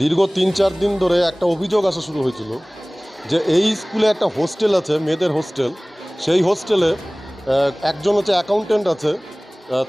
দীর্ঘ তিন চার দিন ধরে একটা অভিযোগ আসা শুরু হয়েছিল যে এই স্কুলে একটা হোস্টেল আছে, মেয়েদের হোস্টেল। সেই হোস্টেলে একজন হচ্ছে অ্যাকাউন্টেন্ট আছে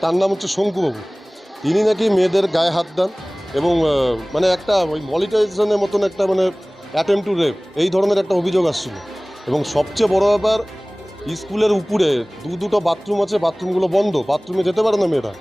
তার নাম হচ্ছে শঙ্কুবাবু। তিনি নাকি মেয়েদের গায়ে হাত দেন এবং মানে একটা ওই মলিটাইজেশনের মতন একটা মানে অ্যাটেম্প টু রেপ এই ধরনের একটা অভিযোগ আসছিল। এবং সবচেয়ে বড় ব্যাপার, স্কুলের উপরে দু দুটো বাথরুম আছে, বাথরুমগুলো বন্ধ, বাথরুমে যেতে পারে না মেয়েরা।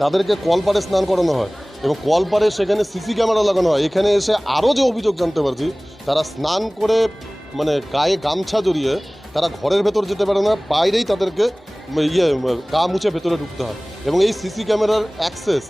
তাদেরকে কলপারে স্নান করানো হয়। এবং কলপারে সেখানে সিসি ক্যামেরা লাগানো হয়। এখানে এসে আরও যে অভিযোগ জানতে পারছি, তারা স্নান করে মানে গায়ে গামছা জড়িয়ে তারা ঘরের ভেতর যেতে পারে না, বাইরেই তাদেরকে ইয়ে গা মুছে ভেতরে ঢুকতে হয়। এবং এই সিসি ক্যামেরার অ্যাক্সেস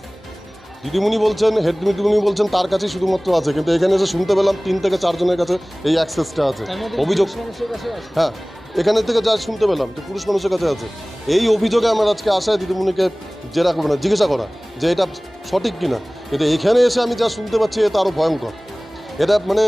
দিদিমণি বলছেন হেড দিদিমণি বলছেন তার কাছেই শুধুমাত্র আছে। কিন্তু এখানে এসে শুনতে পেলাম তিন থেকে চারজনের কাছে এই অ্যাক্সেসটা আছে। অভিযোগ হ্যাঁ এখানে থেকে যা শুনতে পেলাম যে পুরুষ মানুষের কাছে আছে। এই অভিযোগে আমার আজকে আশায় দিদিমণিকে জেরা করব না জিজ্ঞাসা করা যে এটা সঠিক কিনা। কিন্তু এখানে এসে আমি যা শুনতে পাচ্ছি এটা আরও ভয়ঙ্কর। এটা মানে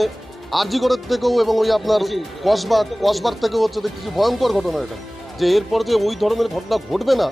আরজিগড়ের থেকেও এবং ওই আপনার কসবার কসবার থেকেও হচ্ছে যে কিছু ভয়ঙ্কর ঘটনা এটা। যে এরপর যে ওই ধরনের ঘটনা ঘটবে না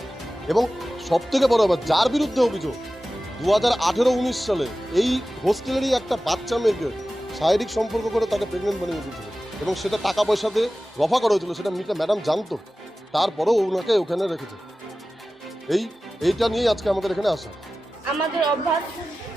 এবং সব থেকে বড় ব্যাপার যার বিরুদ্ধে অভিযোগ দু হাজার আঠেরো উনিশ সালে এই হোস্টেলেরই একটা বাচ্চা মেয়েকে শারীরিক সম্পর্ক করে তাকে প্রেগনেন্ট বানিয়ে দিয়েছিল এবং সেটা টাকা পয়সাতে রফা করা হয়েছিল সেটা মিটা ম্যাডাম জানতো। তারপরেও ওনাকে ওখানে রেখেছে। এই এইটা নিয়েই আজকে আমাদের এখানে আসা। আমাদের অভ্যাস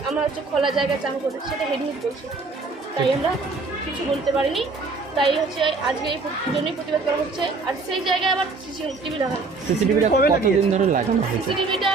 আমরা হচ্ছে খোলা জায়গায় চান করি সেটা হেডমিট বলছে। তাই আমরা কিছু বলতে পারিনি। তাই হচ্ছে আজকে এই জন্যই প্রতিবাদ করা হচ্ছে। আর সেই জায়গায় আবার সিসিটিভি লাগানো সিসিটিভিটা কতদিন ধরে লাগানো সিসিটিভিটা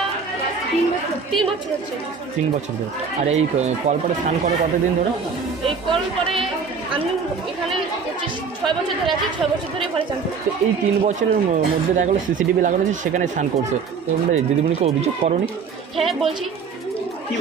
তিন বছর ধরে। আর এই কলপারে স্নান করে কতদিন ধরে? এই কল করে আমি এখানে ছয় বছর ধরে আছি ছয় বছর ধরে ঘরে চান করি তো এই তিন বছরের মধ্যে দেখা গেলো সিসিটিভি লাগানো হয়েছে সেখানে স্নান করছে। তো তোমরা দিদিমণিকে অভিযোগ করনি? হ্যাঁ বলছি।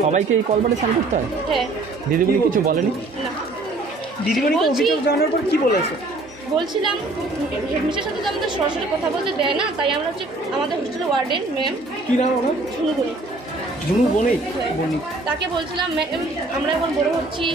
সবাইকে এই কলপারে স্নান করতে হয়? হ্যাঁ। দিদিমণি কিছু বলেনি? না। দিদিমণিকে অভিযোগ জানানোর পর কি বলেছে? বলছিলাম হেডমিস্টার সাথে তো আমাদের সরাসরি কথা বলতে দেয় না তাই আমরা হচ্ছে আমাদের হোস্টেলের ওয়ার্ডেন ম্যাম কী নাম ওনার ঝুনু বলি ঝুনু বনি বনি তাকে বলছিলাম ম্যাম আমরা এখন বড় হচ্ছি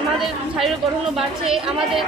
আমাদের শারীরিক গঠনও বাড়ছে আমাদের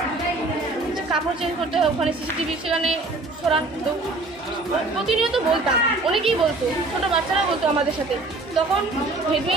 কাপড় চেঞ্জ করতে হয় ওখানে সিসিটিভি সেখানে সরান তো প্রতিনিয়ত বলতাম অনেকেই বলতো ছোটো বাচ্চারা বলতো আমাদের সাথে। তখন হেডমি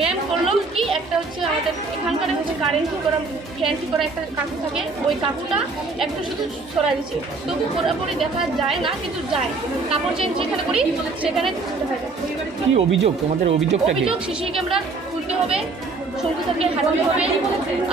ম্যাম করল কি একটা হচ্ছে আমাদের এখানকার হচ্ছে কারেন্ট করা ফ্যান ঠিক করা একটা কাকু থাকে ওই কাকুটা একটা শুধু সরা দিচ্ছে। তবু পুরোপুরি দেখা যায় না কিন্তু যায়। কাপড় চেঞ্জ যেখানে করি সেখানে দেখা যায় কি অভিযোগ? তোমাদের অভিযোগটা অভিযোগ সিসি ক্যামেরা খুলতে হবে শঙ্কু স্যারকে হাঁটতে হবে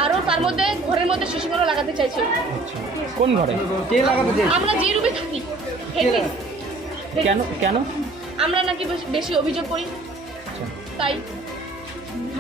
আরও তার মধ্যে ঘরের মধ্যে সিসি লাগাতে চাইছে কোন ঘরে? আমরা যে রুমে থাকি। কেন কেন আমরা নাকি বেশ- বেশি অভিযোগ করি। তাই।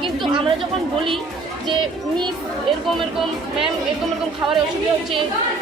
কিন্তু আমরা যখন বলি যে মিস এরকম এরকম ম্যাম এরকম এরকম খাবারে অসুবিধা হচ্ছে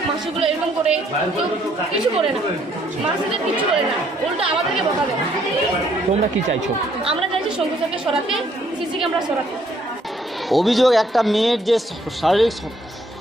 মাসিগুলো এরকম করে কিছু করে না। মাসিদের কিছু করে না। উল্টো আমাদেরকে বকা দেয় তোমরা কি চাইছো? আমরা চাইছি শঙ্কু স্যারকে সরাতে সিসি ক্যামেরা সরাতে। অভিযোগ একটা মেয়ের যে শারীরিক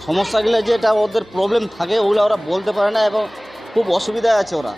সমস্যাগুলো যেটা ওদের প্রবলেম থাকে ওগুলো ওরা বলতে পারে না এবং খুব অসুবিধায় আছে ওরা।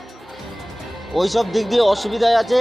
ওই সব দিক দিয়ে অসুবিধায় আছে।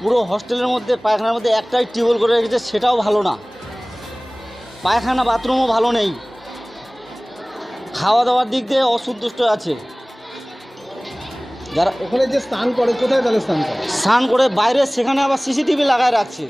পুরো হস্টেলের মধ্যে পায়খানার মধ্যে একটাই টিউবওয়েল করে রেখেছে সেটাও ভালো না। পায়খানা বাথরুমও ভালো নেই। খাওয়া দাওয়ার দিক দিয়ে অসন্তুষ্ট আছে। যারা ওখানে যে স্নান করে কোথায় তাহলে স্নান করে? স্নান করে বাইরে সেখানে আবার সিসিটিভি লাগায় রাখছে।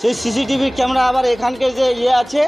সেই সিসিটিভির ক্যামেরা আবার এখানকার যে ইয়ে আছে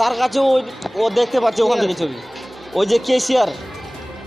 তার কাছেও ওই ও দেখতে পাচ্ছে ওখান থেকে ছবি। ওই যে কেসিয়ার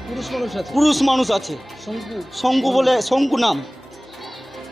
পুরুষ মানুষ আছে? পুরুষ মানুষ আছে। শঙ্কু? শঙ্কু বলে শঙ্কু নাম।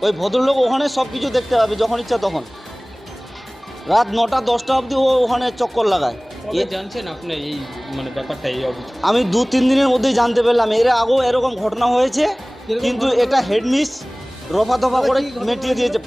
ওই ভদ্রলোক ওখানে সব কিছু দেখতে পাবে যখন ইচ্ছা তখন। রাত নটা দশটা অবধি ও ওখানে চক্কর লাগায়। জানছেন আপনি এই মানে ব্যাপারটা এই আমি দু তিন দিনের মধ্যেই জানতে পারলাম এর আগেও এরকম ঘটনা হয়েছে কিন্তু এটা হেডমিস রফা দফা করে মেটিয়ে দিয়েছে।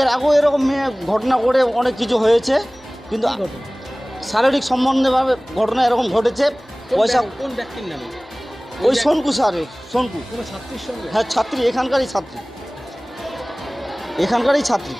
এর আগেও এরকম ঘটনা করে অনেক কিছু হয়েছে কিন্তু শারীরিক সম্বন্ধেভাবে ঘটনা এরকম ঘটেছে। পয়সা কোন ব্যক্তির নামে? ওই শঙ্কু স্যারের কোনো ছাত্রীর সঙ্গে? হ্যাঁ ছাত্রী এখানকারই ছাত্রী। এখানকারই ছাত্রী।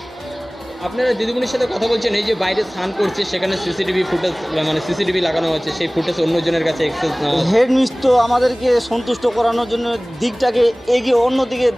আপনারা দিদিমণির সাথে কথা বলছেন এই যে বাইরে স্নান করছে সেখানে সিসিটিভি ফুটেজ মানে সিসিটিভি লাগানো আছে সেই ফুটেজ অন্যজনের কাছে অ্যাক্সেস হেডমিস তো আমাদেরকে সন্তুষ্ট করানোর জন্য দিকটাকে এগিয়ে অন্য দিকে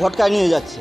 ভটকায় নিয়ে যাচ্ছে।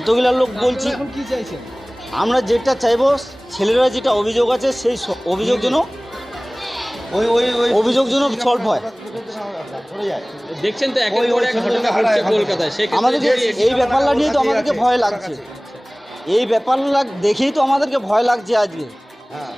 এতগুলা লোক বলছি আমরা যেটা চাইব ছেলেরা যেটা অভিযোগ আছে সেই অভিযোগ যেন। অভিযোগ যেন সলভ হয়। দেখছেন তো একের পর এক ঘটনা ঘটছে কলকাতায়। সেক্ষেত্রে আমাদেরকে এই ব্যাপারটা নিয়ে তো আমাদেরকে ভয় লাগছে। এই ব্যাপার লাগ দেখেই তো আমাদেরকে ভয় লাগছে আজকে। হ্যাঁ।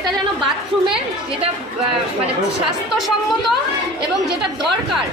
এটা যেন বাথরুমের যেটা মানে স্বাস্থ্যসম্মত এবং যেটা দরকার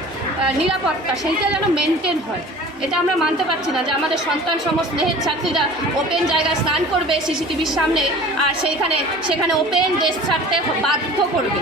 নিরাপত্তা সেইটা যেন মেনটেন হয়। এটা আমরা মানতে পারছি না যে আমাদের সন্তান সম স্নেহের ছাত্রীরা ওপেন জায়গায় স্নান করবে সিসিটিভির সামনে আর সেইখানে সেখানে ওপেন ড্রেস ছাড়তে বাধ্য করবে।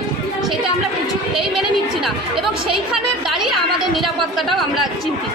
সেটা আমরা কিছুতেই মেনে নিচ্ছি না এবং সেইখানে দাঁড়িয়ে আমাদের নিরাপত্তাটাও আমরা চিন্তিত।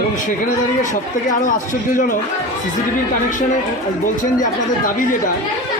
এবং সেখানে দাঁড়িয়ে সব থেকে আরও আশ্চর্যজনক সিসিটিভির কানেকশনে বলছেন যে আপনাদের দাবি যেটা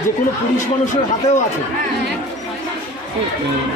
যে কোনো পুরুষ মানুষের হাতেও আছে।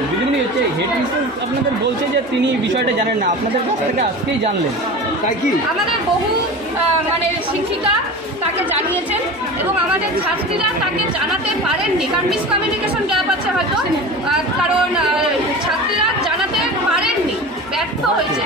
দিদিমণি হচ্ছে হেড মিস্টার আপনাদের বলছে যে তিনি এই বিষয়টা জানেন না। আপনাদের কাছ থেকে আজকেই জানলেন। তাই কি? আমাদের বহু মানে শিক্ষিকা তাকে জানিয়েছেন এবং আমাদের ছাত্রীরা তাকে জানাতে পারেননি কারণ মিসকমিউনিকেশন গ্যাপ আছে হয়তো কারণ ছাত্রীরা জানাতে পারেননি ব্যর্থ হয়েছে।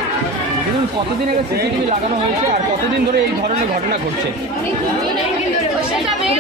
দেখুন কতদিন আগে সিসিটিভি লাগানো হয়েছে আর কতদিন ধরে এই ধরনের ঘটনা ঘটছে?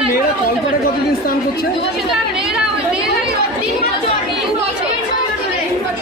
মেয়েরা কল করে কতদিন স্নান করছে?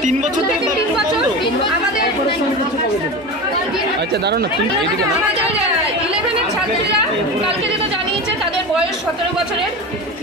তিন বছর আমাদের আচ্ছা দাঁড়ান না তুমি এদিকে না। ইলেভেনের ছাত্রীরা কালকে যেটা জানিয়েছে তাদের বয়স সতেরো বছরের।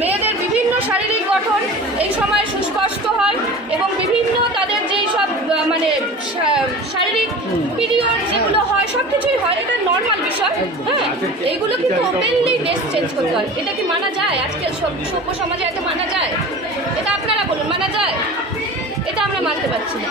মেয়েদের বিভিন্ন শারীরিক গঠন এই সময় সুস্পষ্ট হয় এবং বিভিন্ন তাদের যেই সব মানে শারীরিক পিরিয়ড যেগুলো হয় সব কিছুই হয়। এটা নর্মাল বিষয় হ্যাঁ? এইগুলো কিন্তু ওপেনলি ড্রেস চেঞ্জ করতে হয়। এটা কি মানা যায়? আজকে সব সভ্য সমাজে এটা মানা যায়? এটা আপনারা বলুন মানা যায়? এটা আমরা মানতে পারছি না।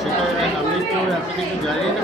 সেটা আমি তো এত কিছু জানি না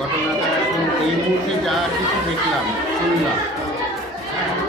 ঘটনাটা এখন এই মুহূর্তে যা কিছু দেখলাম শুনলাম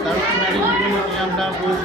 তারপর নারী আমরা বলব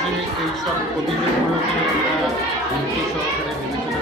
যে এইসব অভিযোগগুলোকে আমরা গুরুত্ব সহকারে বিবেচনা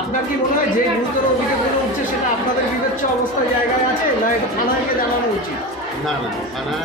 আপনার কি মনে হয় যে গুরুতর অভিযোগগুলো উঠছে সেটা আপনাদের বিবেচ্য অবস্থায় জায়গায় আছে না এটা থানাকে জানানো উচিত? না না থানা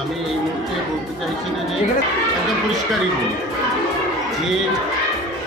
আমি এই মুহূর্তে বলতে চাইছি না যে একদম পরিষ্কারই বলি। যে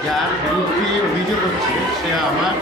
যার বিরুদ্ধে অভিযোগ হচ্ছে, সে আমার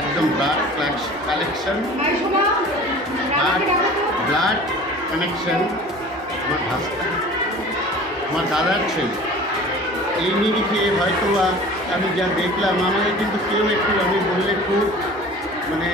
একদম blood collection, blood blood connection আমার ভাস্তা আমার দাদার ছেলে। এই নিরিখে হয়তো বা আমি যা দেখলাম, আমাকে কিন্তু কেউ একটু আমি বললে খুব মানে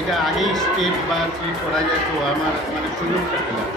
এটা আগেই স্টেপ বা কী করা যেত আমার মানে সুযোগটা পেলাম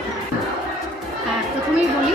প্রথমেই বলি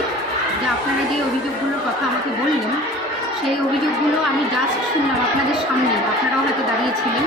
যে আপনারা যে অভিযোগগুলোর কথা আমাকে বললেন সেই অভিযোগগুলো আমি জাস্ট শুনলাম আপনাদের সামনে। আপনারাও হয়তো দাঁড়িয়েছিলেন।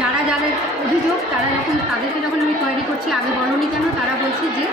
যারা যাদের অভিযোগ তারা যখন তাদেরকে যখন আমি তৈরি করছি আগে বলনি কেন তারা বলছে যে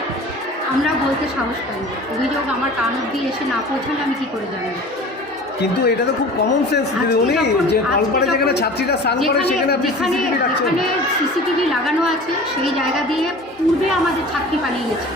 আমরা বলতে সাহস পাই না অভিযোগ আমার কান অব্দি এসে না পৌঁছালে আমি কী করে জানি কিন্তু এটা তো খুব কমন সেন্স উনি যে কলপাড়ে যেখানে ছাত্রীরা স্নান করে সেখানে আপনি সিসিটিভি রাখছেন যেখানে সিসিটিভি লাগানো আছে সেই জায়গা দিয়ে পূর্বে আমাদের ছাত্রী পালিয়ে গেছে।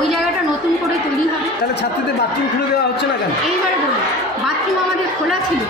ওই জায়গাটা নতুন করে তৈরি হবে। তাহলে ছাত্রীদের বাথরুম খুলে দেওয়া হচ্ছে না কেন? এইবারে বলি বাথরুম আমাদের খোলা ছিল।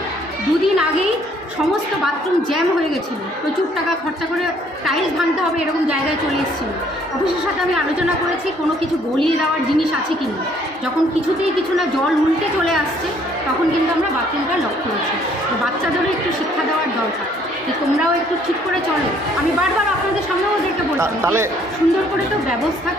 দুদিন আগেই সমস্ত বাথরুম জ্যাম হয়ে গেছিল। প্রচুর টাকা খরচা করে টাইলস ভাঙতে হবে এরকম জায়গায় চলে এসেছিল। অফিসের সাথে আমি আলোচনা করেছি কোনো কিছু গলিয়ে দেওয়ার জিনিস আছে কি না। যখন কিছুতেই কিছু না জল উল্টে চলে আসছে তখন কিন্তু আমরা বাথরুমটা লক করেছি। তো বাচ্চাদেরও একটু শিক্ষা দেওয়ার দরকার। তোমরাও একটু ঠিক করে চলো। আমি বারবার আপনাদের সামনেও ওদেরকে বলতাম তাহলে সুন্দর করে তো ব্যবস্থা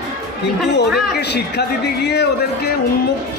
কিন্তু ওদেরকে শিক্ষা দিতে গিয়ে ওদেরকে উন্মুক্ত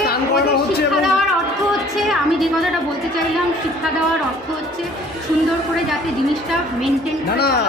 স্নান করানো হচ্ছে শিক্ষা এবং দেওয়ার অর্থ হচ্ছে আমি যে কথাটা বলতে চাইলাম শিক্ষা দেওয়ার অর্থ হচ্ছে সুন্দর করে যাতে জিনিসটা মেনটেন।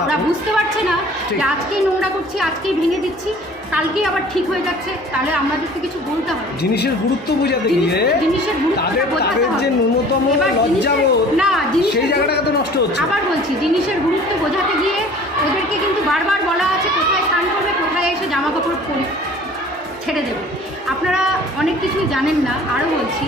ওরা বুঝতে পারছে না যে আজকেই নোংরা করছি আজকেই ভেঙে দিচ্ছি কালকেই আবার ঠিক হয়ে যাচ্ছে তাহলে আমাদেরকে কিছু বলতে হবে। জিনিসের গুরুত্ব বোঝাতে গিয়ে জিনিসের তাদের তাদের যে ন্যূনতম লজ্জাবোধ না, সেই জায়গাটাকে তো নষ্ট হচ্ছে। আবার বলছি, জিনিসের গুরুত্ব বোঝাতে গিয়ে ওদেরকে কিন্তু বারবার বলা আছে কোথায় স্নান করবে, কোথায় এসে জামা কাপড় পরি ছেড়ে দেবে। আপনারা অনেক কিছুই জানেন না, আরও বলছি,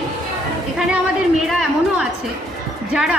এখানে আমাদের মেয়েরা এমনও আছে যারা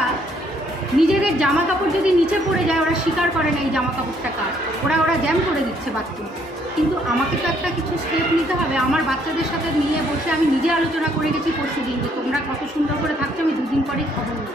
নিজেদের জামা কাপড় যদি নিচে পড়ে যায়, ওরা স্বীকার করে না এই জামা কাপড়টা কার? ওরা ওরা জ্যাম করে দিচ্ছে বাথরুম। কিন্তু আমাকে তো একটা কিছু স্টেপ নিতে হবে। আমার বাচ্চাদের সাথে নিয়ে বসে আমি নিজে আলোচনা করে গেছি পরশু দিন যে তোমরা কত সুন্দর করে থাকছো, আমি দুদিন পরেই খবর নেব।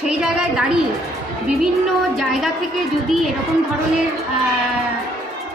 সেই জায়গায় দাঁড়িয়ে বিভিন্ন জায়গা থেকে যদি এরকম ধরনের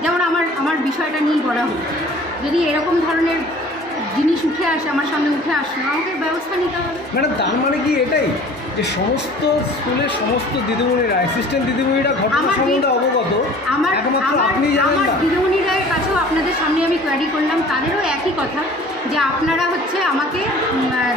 যেমন আমার আমার বিষয়টা নিয়েই বলা হলো যদি এরকম ধরনের জিনিস উঠে আসে আমার সামনে উঠে আসে আমাকে ব্যবস্থা নিতে হবে। ম্যাডাম তার মানে কি এটাই? যে সমস্ত স্কুলের সমস্ত দিদিমণিরা অ্যাসিস্ট্যান্ট দিদিমণিরা ঘটনা সম্বন্ধে অবগত আমার একমাত্র আপনি জানেন আমার না। দিদিমণিদের কাছেও আপনাদের সামনে আমি কোয়ারি করলাম তাদেরও একই কথা যে আপনারা হচ্ছে আমাকে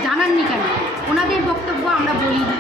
জানাননি কেন? ওনাদের বক্তব্য আমরা বলিনি।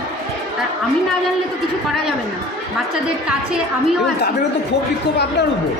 আর আমি না জানলে তো কিছু করা যাবে না। বাচ্চাদের কাছে আমিও তাদেরও তো ক্ষোভ বিক্ষোভ আপনার উপর।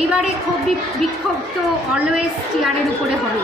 এইবারে ক্ষোভ বিক্ষোভ তো অলওয়েজ চেয়ারের উপরে হবে।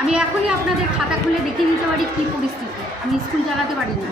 আমি এখনই আপনাদের খাতা খুলে দেখিয়ে দিতে পারি কী পরিস্থিতি। আমি স্কুল চালাতে পারি না।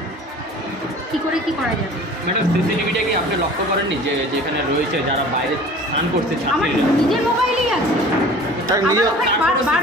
কী করে কি করা যাবে? ম্যাডাম সিসিটিভিটা কি আপনি লক্ষ্য করেননি যে যেখানে রয়েছে যারা বাইরে স্নান করছে আমার নিজের মোবাইলেই আছে। আমার ওখানে বারবার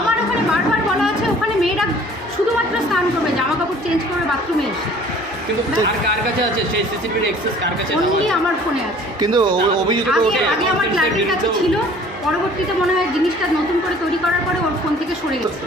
আমার ওখানে বারবার বলা আছে ওখানে মেয়েরা শুধুমাত্র স্নান করবে জামা কাপড় চেঞ্জ করবে বাথরুমে এসে। কিন্তু আর কার কাছে আছে? সেই সিসিটিভির অ্যাক্সেস কার কাছে আছে? আমার ফোনে আছে। কিন্তু অভিযোগ আমার ক্লায়েন্টের কাছে ছিল। পরবর্তীতে মনে হয় জিনিসটা নতুন করে তৈরি করার পরে ওর ফোন থেকে সরে গেছে।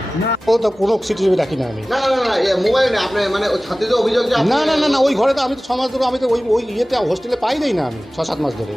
ও তো কোনো সিটিভি রাখি না আমি। না না মোবাইল না আপনার মানে ওই ছাত্রীদের অভিযোগ যে না না না না ওই ঘরে তো আমি তো ছ মাস ধরে আমি তো ওই ওই ইয়েতে হোস্টেলে পাই দেই না আমি ছ সাত মাস ধরে।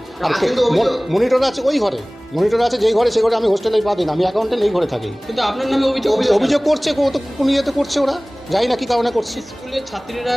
মনিটর আছে ওই ঘরে মনিটর আছে যেই ঘরে সেই ঘরে আমি হোস্টেলে পা দিই না আমি অ্যাকাউন্টেন্ট এই ঘরে থাকি। কিন্তু আপনার নামে অভিযোগ অভিযোগ করছে ও তো কোন ইয়েতে করছে ওরা? যাই না কি কারণে করছে। স্কুলের ছাত্রীরা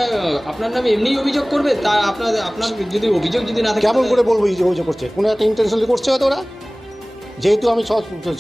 আপনার নামে এমনি অভিযোগ করবে? তা আপনার আপনার যদি অভিযোগ যদি না থাকে কেমন করে বলব যে অভিযোগ করছে? কোনো একটা ইন্টেনশনলি করছে হয়তো ওরা? যেহেতু আমি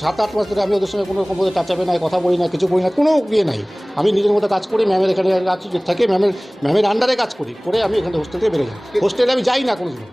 সাত আট মাস ধরে আমি ওদের সঙ্গে কোনো রকম টাচ চাপে নাই কথা বলি না কিছু করি না কোনো ইয়ে নাই। আমি নিজের মতো কাজ করি ম্যামের এখানে আছি থেকে ম্যামের ম্যামের আন্ডারে কাজ করি করে আমি এখানে হোস্টেল থেকে বেড়ে যাই। হোস্টেলে আমি যাই না কোনো দিন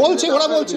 বলছে ওরা বলছে।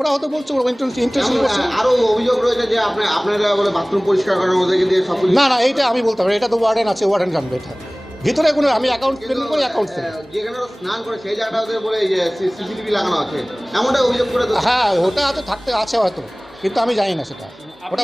ওরা হয়তো বলছে ওরা ইন্টারেস্ট করছে আরও অভিযোগ রয়েছে যে আপনি আপনারা বলে বাথরুম পরিষ্কার করার ওদেরকে দিয়ে সব না না এইটা আমি বলতে পারি এটা তো ওয়ার্ডেন আছে ওয়ার্ডেন জানবে এটা। ভিতরে কোনো আমি অ্যাকাউন্ট পেমেন্ট করি অ্যাকাউন্ট থেকে যেখানে স্নান করে সেই জায়গাটা ওদের বলে সিসিটিভি লাগানো আছে। এমনটা অভিযোগ করে তো হ্যাঁ ওটা হয়তো থাকতে আছে হয়তো কিন্তু আমি জানি না সেটা। ওটা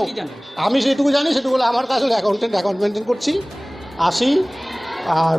আমি যেটুকু জানি সেটুকু আমার কাছে অ্যাকাউন্টেন্ট অ্যাকাউন্ট মেনটেন করছি। আসি আর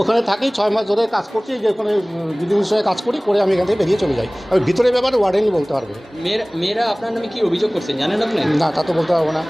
ওখানে থাকি ছয় মাস ধরে কাজ করছি যে ওখানে দিদিমণির সঙ্গে কাজ করি করে আমি এখান থেকে বেরিয়ে চলে যাই। আমি ভিতরে ব্যাপারে ওয়ার্ডেনই বলতে পারবে। মেয়েরা মেয়েরা আপনার নামে কি অভিযোগ করছেন জানেন আপনি? না তা তো বলতে পারব না।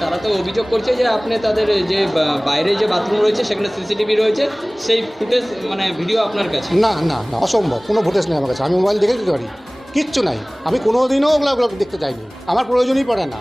তারা তো অভিযোগ করছে যে আপনি তাদের যে বাইরে যে বাথরুম রয়েছে সেখানে সিসিটিভি রয়েছে সেই ফুটেজ মানে ভিডিও আপনার কাছে? না না না অসম্ভব কোনো ভোটেজ নেই আমার কাছে। আমি মোবাইল দেখে দিতে পারি কিচ্ছু নাই। আমি কোনো দিনও ওগুলো ওগুলো দেখতে চাইনি আমার প্রয়োজনই পড়ে না।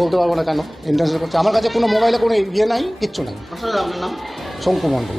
বলতে পারব না কেন ইন্টারনেট করছে। আমার কাছে কোনো মোবাইলে কোনো ইয়ে নাই কিচ্ছু নাই। আপনার নাম? শঙ্কু মণ্ডল।